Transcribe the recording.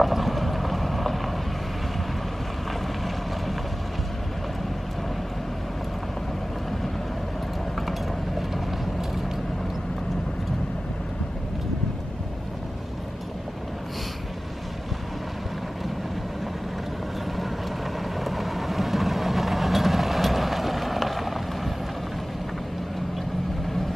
Uh-oh.